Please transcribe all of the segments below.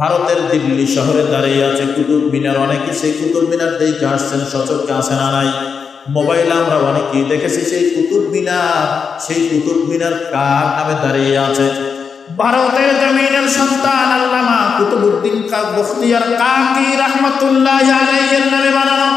ভারতের দিল্লি শহরে দাঁড়িয়ে আছে কুতুব মিনার। অনেকে সেই কুতুব মিনার দেখে আসছেন সচককে আসে না নাই? মোবাইলে আমরা অনেকেই দেখেছি সেই কুতুব মিনার। সেই কুতুব মিনার কার নামে দাঁড়িয়ে আছে? ভারতের জমিনের সন্তান আল্লামা কুতুবউদ্দিন কা বখতিয়ার কাকি রহমতুল্লাহ আলাইহির নামে বানানো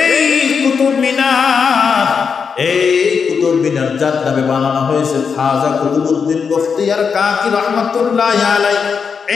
এই কুতুব মিনার। এই কুতুব মিনার যার নামে বানানো হয়েছে খাজা কুতুবউদ্দিন বখতিয়ার কাকি রহমতুল্লাহ আলাই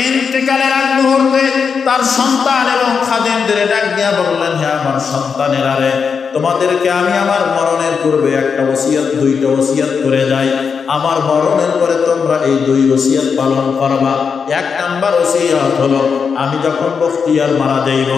ইন্তেকালের আগ মুহূর্তে তার সন্তান এবং খাদেমদের ডাক দিয়া বললেন হ্যাঁ আমার সন্তানেরা রে, তোমাদেরকে আমি আমার মরণের পূর্বে একটা ওসিয়াত, দুইটা ওসিয়াত করে যাই। আমার মরণের পরে তোমরা এই দুই ওসিয়াত পালন করবা। এক নাম্বার ওসিয়াত হলো, আমি যখন বখতিয়ার মারা যাইব,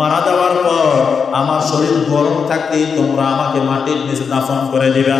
মারা যাওয়ার পর আমার শরীর গরম থাকতেই তোমরা আমাকে মাটির নিচে দাফন করে দিবা।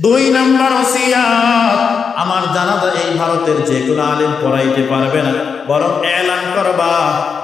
দুই নাম্বার ওসিয়াত আমার জানাজা এই ভারতের যে কোনো আলিম পড়াইতে পারবে না। বরং এলান করবা,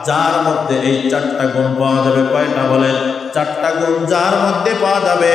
যার মধ্যে এই চারটা গুণ পাওয়া যাবে। কয়টা বলেন? চারটা গুণ যার মধ্যে পাওয়া যাবে,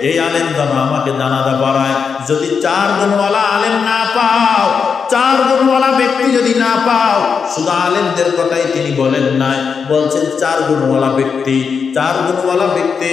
এই আলেম যেন আমাকে জানাজা পড়ায়। যদি চার গুণওয়ালা আলেম না পাও চার গুণওয়ালা ব্যক্তি যদি না পাও, শুধু আলেমদের কথাই তিনি বলেন নাই। বলছেন, চার গুণওয়ালা ব্যক্তি, চার গুণওয়ালা ব্যক্তি,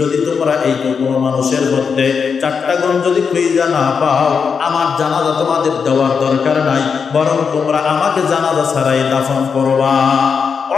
যদি তোমরা এই কোনো মানুষের মধ্যে চারটা গুণ যদি খুঁজে না পাও, আমার জানাজা তোমাদের দেওয়ার দরকার নাই, বরং তোমরা আমাকে জানাজা ছাড়াই দাফন করবা।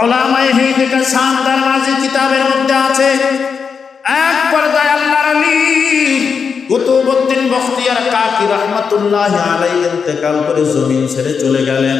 ওলামায়ে হিন্দিকা শানদার মাঝে কিতাবের মধ্যে আছে। কুতুবউদ্দিন বখতিয়ার কাকি রহমাতুল্লাহ আলাইহি ইন্তেকাল করে জমিন ছেড়ে চলে গেলেন।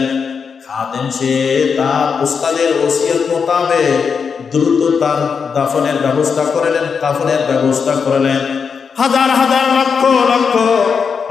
খাদেম সে তার উস্তাদের ওসিয়ত দ্রুত তার দাফনের ব্যবস্থা করলেন, কাফনের ব্যবস্থা করলেন। হাজার হাজার লক্ষ লক্ষ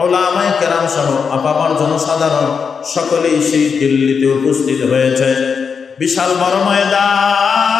ওলামায়ে কেরাম সহ আপামার জনসাধারণ সকলেই সেই দিল্লিতে উপস্থিত হয়েছে। বিশাল বড় ময়দান।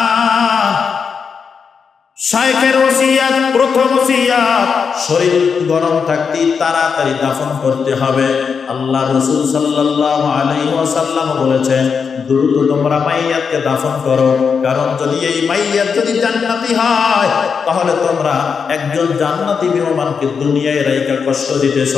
শাইখের ওসিয়াত, প্রথম ওসিয়াত। শরীর গরম থাকতেই তাড়াতাড়ি দাফন করতে হবে। আল্লাহ রসুল সাল্লাল্লাহু আলাইহি ওয়াসাল্লাম বলেছেন, দ্রুত তোমরা মাইয়াতকে দাফন করো। কারণ যদি এই মাইয়াত যদি জান্নাতি হয়, তাহলে তোমরা একজন জান্নাতি মেহমানকে দুনিয়ায় রাইকা কষ্ট দিতেছ।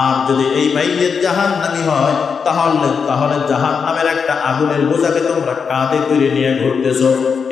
আর যদি এই মাইয়াত জাহান্নামী হয়, তাহলে তাহলে জাহান নামের একটা আগুনের বোঝাকে তোমরা কাঁধে করে নিয়ে ঘুরতেছ।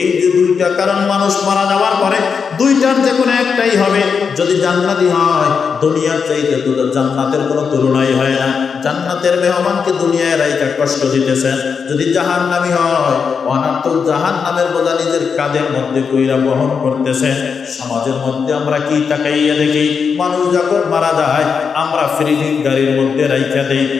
এই যে দুইটা, কারণ মানুষ মারা যাওয়ার পরে দুইটার যে কোনো একটাই হবে। যদি জান্নাতি হয়, দুনিয়ার চাইতে জান্নাতের কোনো তুলনাই হয় না। জান্নাতের মেহমানকে দুনিয়ায় রাইকা কষ্ট দিতেছেন যদি জাহান নামি হয়, অনার্থ জাহান নামের বোঝা নিজের কাঁধের মধ্যে কইরা বহন করতেছে। সমাজের মধ্যে আমরা কি তাকাইয়া দেখি? মানুষ যখন মারা যায়, আমরা ফ্রিজিং গাড়ির মধ্যে রাইখা দেই।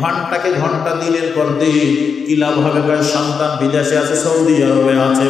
ঘন্টাকে ঘণ্টা দিনের পর দিই কি হবে? সন্তান বিদেশে আছে, সৌদি আরবে আছে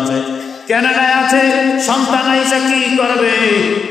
আছে। কানাডায় আছে? সন্তান আইসা কি করবে?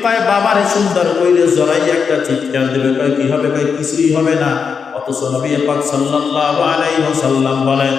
কয়, বাবারে সুন্দর কইলে জড়াই একটা চিৎকার দেবে। কয়, কি হবে? কয়, কিছুই হবে না। অথচ নবী পাক সাল্লাল্লাহু আলাইহি ওয়াসাল্লাম বলেন,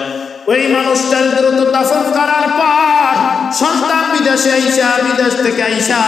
ওই মানুষটার দ্রুত দাফন করার পর সন্তান বিদেশে আইসা, বিদেশ থেকে আইসা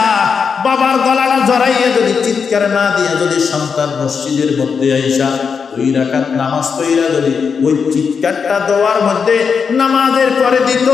বাবার গলাটা জড়াইয়া যদি চিৎকার না দিয়া যদি সন্তান মসজিদের মধ্যে আইসা, দুই রাকাত নামাজ পইরা যদি ওই চিৎকারটা দেওয়ার মধ্যে নামাজের পরে দিত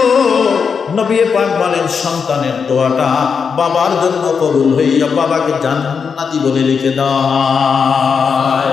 নবী পাক বলেন, সন্তানের দোয়াটা বাবার জন্য কবুল হইয়া বাবাকে জান্নাতি বলে লিখে দেয়।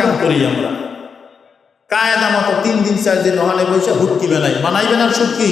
কাম করি আমরা। কায়দা মতো তিন দিন, চার দিন ওখানে বসে হুটকি বেলাই মানাইবেন আর সুটকি।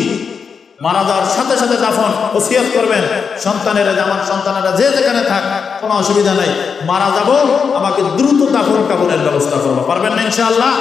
মারা যাওয়ার সাথে সাথে দাফন ওসিয়ত করবেন। সন্তানেরা আমার সন্তানেরা যে যেখানে থাক, কোনো অসুবিধা নাই। মারা যাব, আমাকে দ্রুত দাফন কাফনের ব্যবস্থা করব। পারবেন না ইনশাআল্লাহ?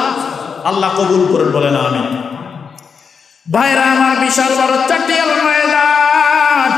আল্লাহ কবুল করেন বলেন আমি ভাইরা, আমার বিশাল বড় চাটিয়াল ময়দান।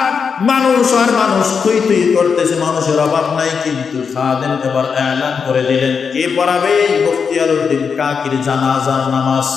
মানুষ আর মানুষ তুই তুই করতেছে, মানুষের অভাব নাই, কিন্তু খাদেন এবার এলান করে দিলেন। কে পড়াবে বখতিয়ার উদ্দিন কাকির জানাজার নামাজ।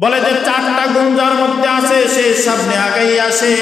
বলে যে, চারটা গুণ যার মধ্যে আছে, সে সামনে আগেই আসে।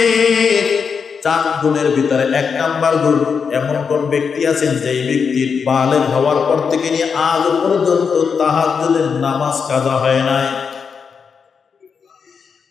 চার গুণের ভিতরে এক নাম্বার গুণ, এমন কোন ব্যক্তি আছেন যেই ব্যক্তির বালের হওয়ার পর থেকে নিয়ে আজ পর্যন্ত তাহাজ্জুদের নামাজ কাজা হয় নাই।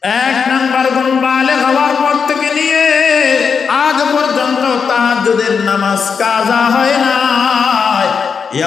এক নাম্বার গুণ বালে হওয়ার পর থেকে নিয়ে আজ পর্যন্ত তাহাজ্জুদের নামাজ কাজা হয় না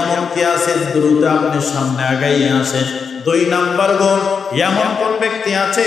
এমন কি আছে? দ্রুত আপনি সামনে আগাই আসেন। দুই নাম্বার গুণ, এমন কোন ব্যক্তি আছে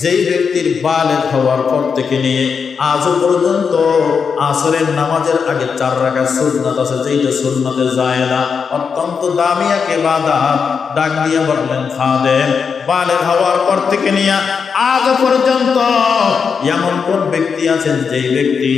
যেই ব্যক্তির বালের হওয়ার পর থেকে নিয়ে আজও পর্যন্ত আসরের নামাজের আগে চার রাখা সুন্নাত আছে, যেইটা সুন্নাতে যায় না। অত্যন্ত দামি একে বাদা ডাক দিয়ে বললেন খাদেন বালের হওয়ার পর থেকে নিয়ে আজ পর্যন্ত এমন কোন ব্যক্তি আছেন যেই ব্যক্তি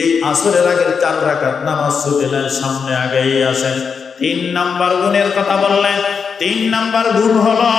এই আসরের আগের চার রাকাত নামাজ ছুটে সামনে আগেই আসেন? তিন নাম্বার গুণের কথা বললেন তিন নাম্বার গুণ হলো,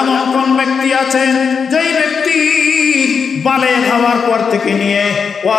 এমন কোন ব্যক্তি আছেন যেই ব্যক্তি বালে খাওয়ার পর থেকে নিয়ে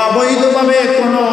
অবৈধভাবে কোনো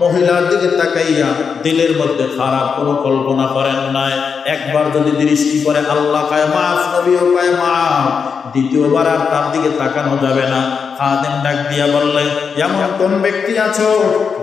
মহিলার দিকে তাকাইয়া দিলের মধ্যে খারাপ কোনো কল্পনা করেন নাই? একবার যদি দৃষ্টি করে আল্লাহ কায়, মাফ, নবীও কায়, মাফ। দ্বিতীয়বার আর তার দিকে তাকানো যাবে না। খাদেম ডাক দিয়া বললেন, এমন কোন ব্যক্তি আছো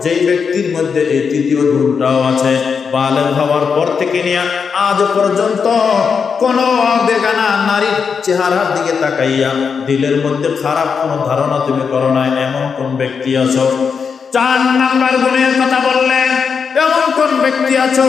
যেই ব্যক্তির মধ্যে এই তৃতীয় গুণটাও আছে? বালের হওয়ার পর থেকে নিয়ে আজ পর্যন্ত কোন বেগানা নারীর চেহারার দিকে তাকাইয়া দিলের মধ্যে খারাপ কোনো ধারণা তুমি করো না এমন কোন ব্যক্তি আছো? চার নাম্বার গুণের কথা বললেন এমন কোন ব্যক্তি আছো?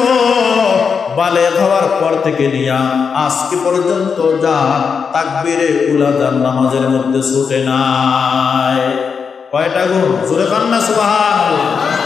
বালে হওয়ার পর থেকে নিয়া আজকে পর্যন্ত যা তাকবীরে উলাদার নামাজের মধ্যে ছুটে নাই। কয়টা গুণ? জোরে কান্না সুবহানাল্লাহ।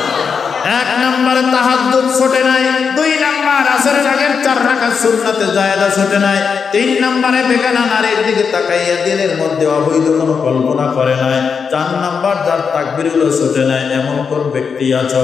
এক নম্বরে তাহাজ্জুদ ছোটে নাই, দুই নাম্বার আসরের আগের চার রাকাত সুন্নাতে জায়েদা ছোটে নাই, তিন নম্বরে বেগানা নারীর দিকে তাকাইয়া দিনের মধ্যে অবৈধ কোনো কল্পনা করে নাই, চার নাম্বার যার তাকবিরগুলো ছোটে নাই, এমন কোন ব্যক্তি আছো?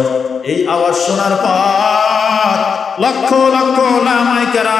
এই আওয়াজ শোনার পর লক্ষ লক্ষ ওলামাইকেরা,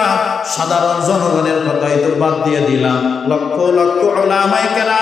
সাধারণ জনগণের কথাই তো বাদ দিয়ে দিলাম, লক্ষ লক্ষ ওলামাইকেরা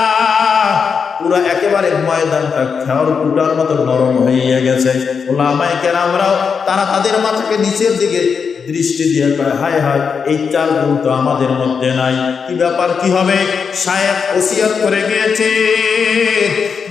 পুরো একেবারে ময়দানটা খেয়ার কুটার মতো নরম হয়ে গেছে। ওলামাই কেরামরাও তারা তাদের মাথাকে নিচের দিকে দৃষ্টি দিয়ে কয়, হায় হায়, এই চার গুণ তো আমাদের মধ্যে নাই। কি ব্যাপার, কি হবে? সাহেব ওসিয়ত করে গিয়েছে।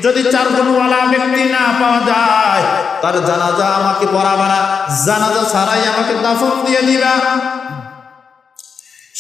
যদি চার গুণওয়ালা ব্যক্তি না পাওয়া যায়, তার জানাজা আমাকে পড়াবা না। জানাজা ছাড়াই আমাকে দাফন দিয়ে দিবা।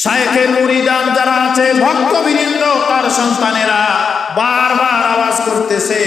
শায়েখের মুরিদান যারা আছে, ভক্তবৃন্দ, তার সন্তানেরা বারবার করতেছে।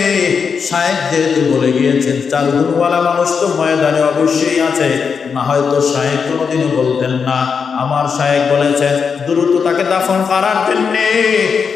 সাহেব যেহেতু বলে গিয়েছেন চাল গুণওয়ালা মানুষ তো ময়দানে অবশ্যই আছে। না হয়তো সাহেব কোনোদিনও বলতেন না। আমার সাহেব বলেছেন, দ্রুত তাকে দাফন করার জন্যে।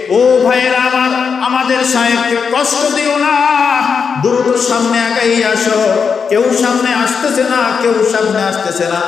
ও ভাইয়ের আমার, আমাদের সাহেবকে কষ্ট দিও না। দ্রুত সামনে আগাই আসো। কেউ সামনে আসতেছে না, কেউ সামনে আসতেছে না।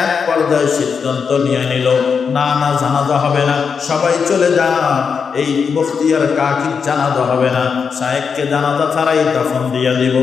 এক পর্যায়ে সিদ্ধান্ত নিয়ে নিল, না না, জানাজা হবে না, সবাই চলে যান। এই বখতিয়ার কাকি জানাজা হবে না, সাহেবকে জানাজা ছাড়াই দাফন দিয়ে দিব।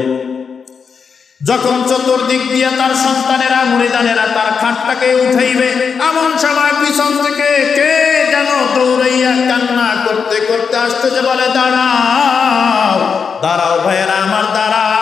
যখন চতুর্দিক দিয়ে তার সন্তানেরা মুরিদানেরা তার খাটটাকে উঠাইবে, এমন সময় পিছন থেকে কে যেন দৌড়াইয়া কান্না করতে করতে আসতেছে বলে, দাঁড়াও দাঁড়াও ভাইয়েরা, আমার দাঁড়াও।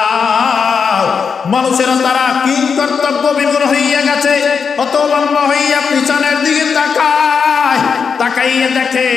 মানুষেরা তারা কি কর্তব্য বিমূর হইয়া গেছে? কত লম্বা হইয়া পিছনের দিকে তাকায়, তাকাইয়ে দেখে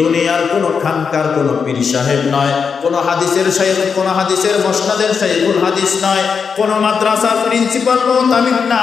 দুনিয়ার কোন খানকার, কোন পীর সাহেব নয়, কোন হাদিসের সাহেব কোন হাদিসের মসনাদের সাহেবুল হাদিস নয়, কোন মাদ্রাসার প্রিন্সিপাল তামিম না,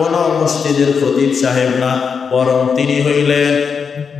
কোন মসজিদের খতিব সাহেব না, বরং তিনি হইলেন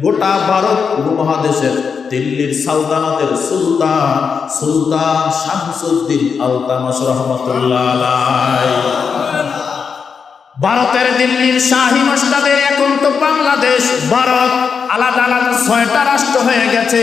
গোটা ভারত উপমহাদেশের দিল্লির সালতানাতের সুলতান সুলতান শামসুদ্দিন আলতামাস রহমতুল্লাহ ভারতের দিল্লির শাহী মসনাদের এখন তো বাংলাদেশ, ভারত আলাদা আলাদা ছয়টা রাষ্ট্র হয়ে গেছে।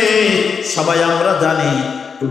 সবাই আমরা জানি,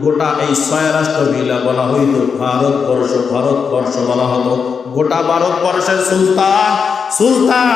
গোটা এই ছয় রাষ্ট্র মিলা বলা হইতো ভারতবর্ষ ভারতবর্ষ বলা হতো। গোটা ভারতবর্ষের সুলতান সুলতান,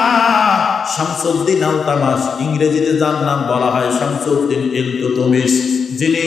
শামসুদ্দিন আলতামাস, ইংরেজিতে যার নাম বলা হয় শামসুদ্দিন ইলতুতমিশ, যিনি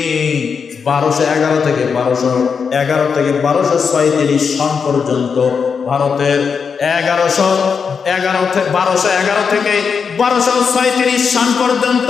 বারোশো এগারো থেকে বারোশো এগারো থেকে বারোশো ছয়ত্রিশ সন পর্যন্ত ভারতের এগারোশো এগারো বারোশো এগারো থেকে বারোশো ছয়ত্রিশ সন পর্যন্ত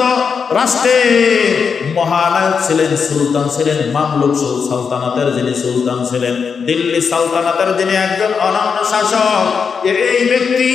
রাষ্ট্রের মহানায়ক ছিলেন সুলতান ছিলেন, মামলুক সুল- সালতানাতের যিনি সুলতান ছিলেন, দিল্লি সালতানাতের যিনি একজন অনন্য শাসক, এই ব্যক্তি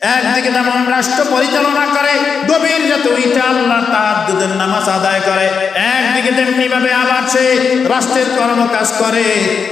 একদিকে যেমন রাষ্ট্র পরিচালনা করে, গভীর যত ইটা আল্লাহ তাহাজ্জুদের নামাজ আদায় করে, একদিকে তেমনি ভাবে আবার সে রাষ্ট্রের কর্ম কাজ করে,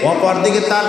অপরদিকে তার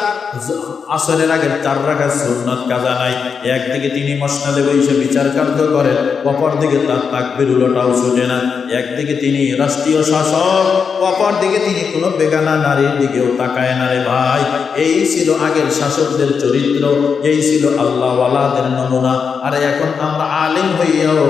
আসরের আগের চার রাখার সুন্নত কাজা নাই। একদিকে তিনি মসনাদে বসে বিচার কার্য করেন অপর দিকে তার তাকবির উলোটাও ছুটে না। একদিকে তিনি রাষ্ট্রীয় শাসক অপর দিকে তিনি কোনো বেগানা নারীর দিকেও তাকায় না রে ভাই। এই ছিল আগের শাসকদের চরিত্র, এই ছিল আল্লাহওয়ালাদের নমুনা। আর এখন আমরা আলিম হইয়াও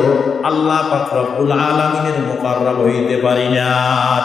আল্লাহ পাক রব্বুল আলামিনের মুকাররব হইতে পারি না।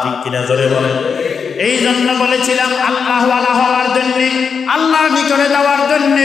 ঠিক কিনা জোরে বলেন? এই জন্য বলেছিলাম আল্লাহ হওয়ার জন্য, আল্লাহর নিকটে যাওয়ার জন্য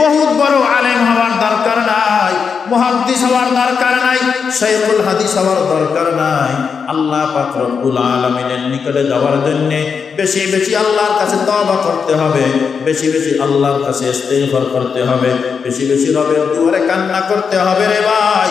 বহুত বড় আলেম হওয়ার দরকার নাই, মুহাদ্দিস হওয়ার দরকার নাই, শাইখুল হাদিস হওয়ার দরকার নাই। আল্লাহ পাক রব্বুল আলামিনের নিকটে যাওয়ার জন্য বেশি বেশি আল্লাহর কাছে তওবা করতে হবে, বেশি বেশি আল্লাহর কাছে ইস্তেগফার করতে হবে, বেশি বেশি রবের দুয়ারে কান্না করতে হবে রে ভাই।